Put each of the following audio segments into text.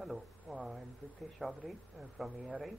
Hello, uh, I'm Ritesh Choudhary uh, from ARI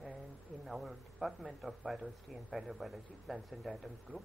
and in our Department of Biodiversity and Paleobiology, Plants and Diatoms group,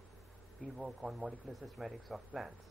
we work on molecular systematics of plants.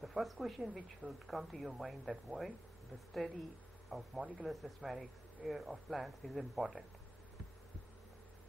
The first question which would come to your mind that why the study of molecular systematics uh, of plants is important.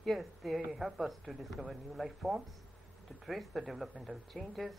Yes, they help us to discover new life forms, to trace the developmental changes,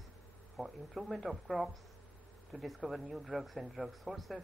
for improvement of crops, to discover new drugs and drug sources,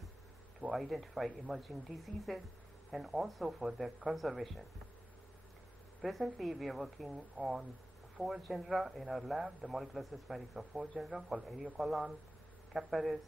to identify emerging diseases, and also for their conservation. Presently, we are working on four genera in our lab, the molecular systematics of four genera called Eriocaulon, Capparis,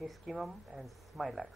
Ischaemum, and Smilax.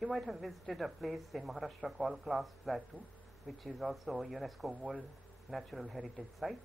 You might have visited a place in Maharashtra called Kaas Plateau, which is also a UNESCO World Natural Heritage Site.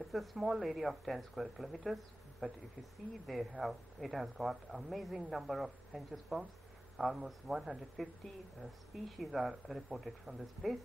It's a small area of 10 square kilometers, but if you see, they have it has got amazing number of angiosperms. Almost 150 uh, species are reported from this place,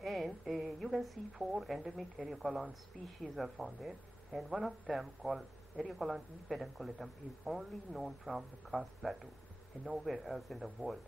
and uh, you can see four endemic Eriocaulon species are found there, and one of them called Eriocaulon E. pedunculatum is only known from the Kaas Plateau and nowhere else in the world.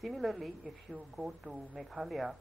Similarly, if you go to Meghalaya,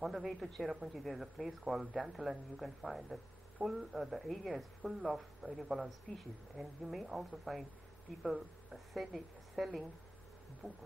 on the way to Cherrapunji, there is a place called Dainthlen. You can find the full, uh, the area is full of Eriocaulon species, and you may also find people uh, selling, selling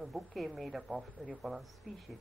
a bouquet made up of Eriocaulon species.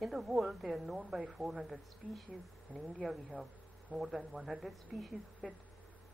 In the world, they are known by 400 species. In India, we have more than 100 species of it,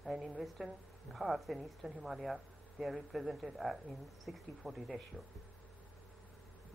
and in Western Ghats and Eastern Himalaya, they are represented uh, in 60-40 ratio.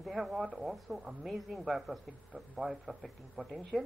They have got also amazing bioprospecting potential.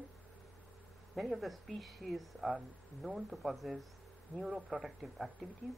Many of the species are known to possess neuroprotective activities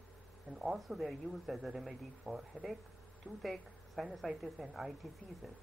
and also they are used as a remedy for headache, toothache, sinusitis and eye diseases.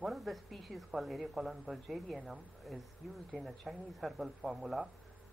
One of the species called Eriocaulon buergerianum is used in a Chinese herbal formula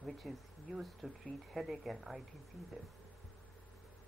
which is used to treat headache and eye diseases.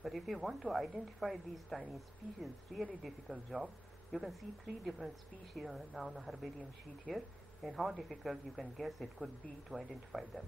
But if you want to identify these tiny species, really difficult job. You can see three different species on a herbarium sheet here and how difficult you can guess it could be to identify them.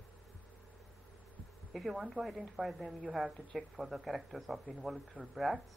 If you want to identify them, you have to check for the characters of involucral bracts,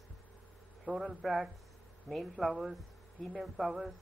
floral bracts, male flowers, female flowers,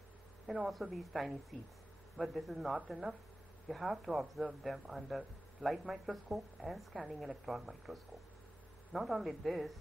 and also these tiny seeds. But this is not enough. You have to observe them under light microscope and scanning electron microscope. Not only this,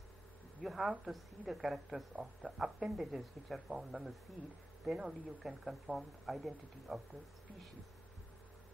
you have to see the characters of the appendages which are found on the seed, then only you can confirm the identity of the species.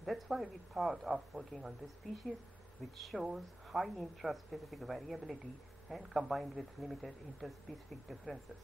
That's why we thought of working on this species which shows high intraspecific variability and combined with limited interspecific differences.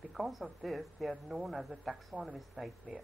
Because of this, they are known as a taxonomist nightmare.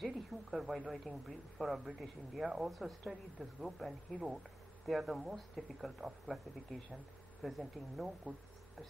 J.D. Hooker, while writing for a British India, also studied this group and he wrote, they are the most difficult of classification, presenting no good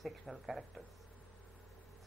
sectional characters.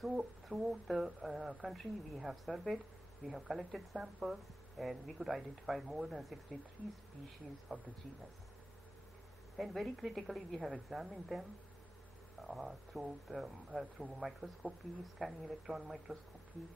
So, throughout the uh, country, we have surveyed, we have collected samples, and we could identify more than 63 species of the genus. And very critically, we have examined them uh, through the, uh, through microscopy, scanning electron microscopy.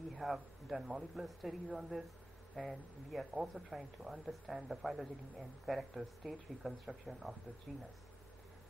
We have done molecular studies on this, and we are also trying to understand the phylogeny and character state reconstruction of the genus.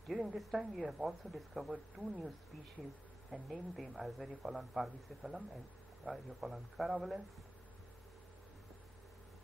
During this time, we have also discovered two new species and named them as Eriocaulon parvicephalum and Eriocaulon karaavalense.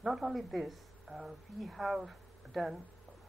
Not only this, uh, we have done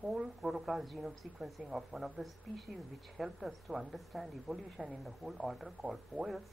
whole chloroplast genome sequencing of one of the species which helped us to understand evolution in the whole order called Poales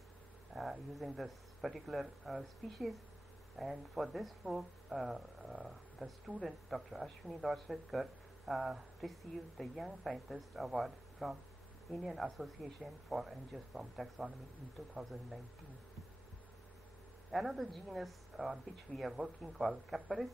uh, using this particular uh, species and for this work uh, uh the student Dr. Ashwini Darshetkar uh, received the Young Scientist Award from Indian Association for Angiosperm Taxonomy in 2019. Another genus on which we are working called Capparis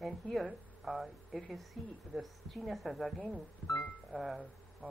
and here uh, if you see this genus has again uh, uh,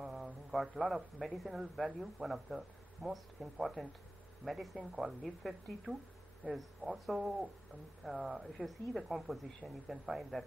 got a lot of medicinal value one of the most important medicine called Liv 52 is also um, uh, if you see the composition you can find that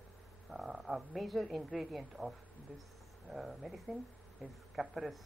uh, a major ingredient of this uh, medicine is Capparis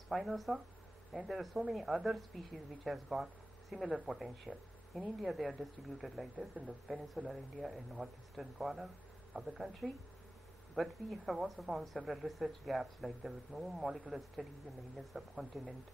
spinosa and there are so many other species which has got similar potential. In India they are distributed like this. In the peninsular India and northeastern corner of the country. But we have also found several research gaps like there were no molecular studies in the Indian subcontinent.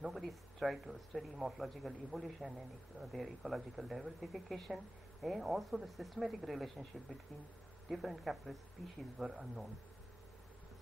Nobody tried to study morphological evolution and uh, their ecological diversification. And also the systematic relationship between different Capparis species were unknown.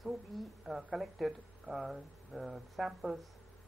So we uh, collected uh, samples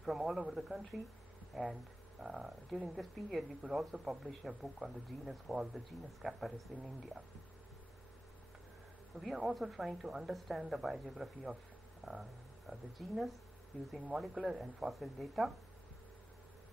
from all over the country and uh, during this period we could also publish a book on the genus called the genus Capparis in India. We are also trying to understand the biogeography of the genus using molecular and fossil data.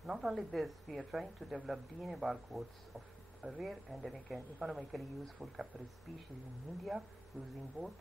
Not only this, we are trying to develop DNA barcodes of a rare endemic and economically useful Capparis species in India using both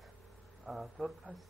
uh, chloroplast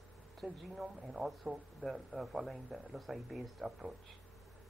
genome and also the uh, following the loci based approach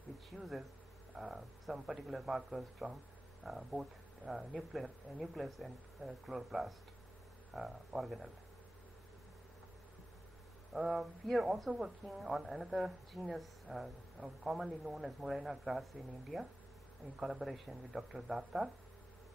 which uses uh, some particular markers from uh, both uh, nuclear uh, nucleus and chloroplast organelle. Uh, we are also working on another genus uh, commonly known as Muraina grass in India in collaboration with Dr. Datta.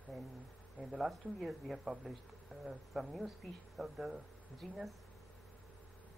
And in the last two years we have published uh, some new species of the genus.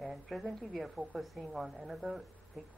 And presently we are focusing on another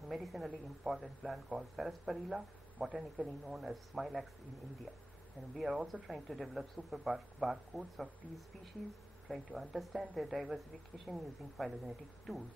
medicinally important plant called Sarsaparilla botanically known as Smilax in India. And we are also trying to develop super bar barcodes of these species trying to understand their diversification using phylogenetic tools.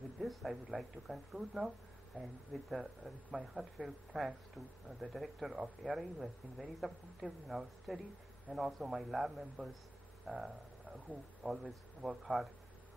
With this, I would like to conclude now. And with, uh, with my heartfelt thanks to uh, the director of ARI who has been very supportive in our studies and also my lab members uh, who always work hard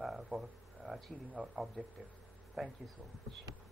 uh, for achieving our objectives. Thank you so much.